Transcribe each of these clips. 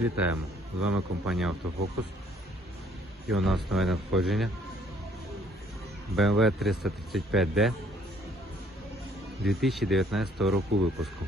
Вітаємо! З вами компанія Автофокус. І у нас нове надходження. BMW 335D 2019 року випуску.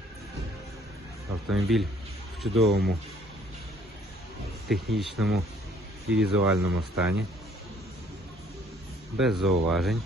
Автомобіль в чудовому технічному і візуальному стані. Без зауважень.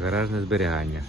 Гаражне зберігання.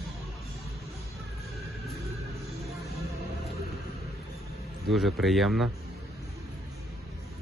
Дуже приємна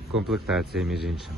комплектація, між іншим.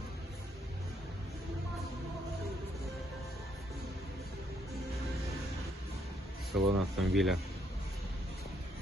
Салон автомобіля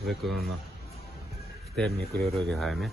виконано в темній кольоровій гамі.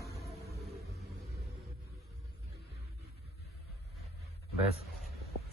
Без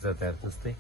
затертостей.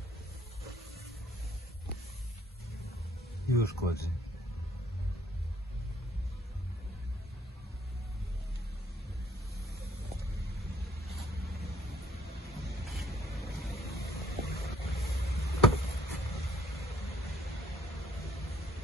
І ушкоджень.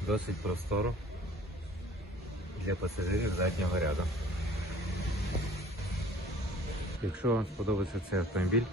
Досить просторо для пасажирів заднього ряду. Якщо вам сподобається цей автомобіль,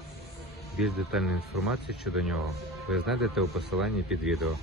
більш детальну інформацію щодо нього ви знайдете у посиланні під відео.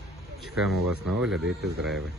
Чекаємо вас на огляди і тест-драйви.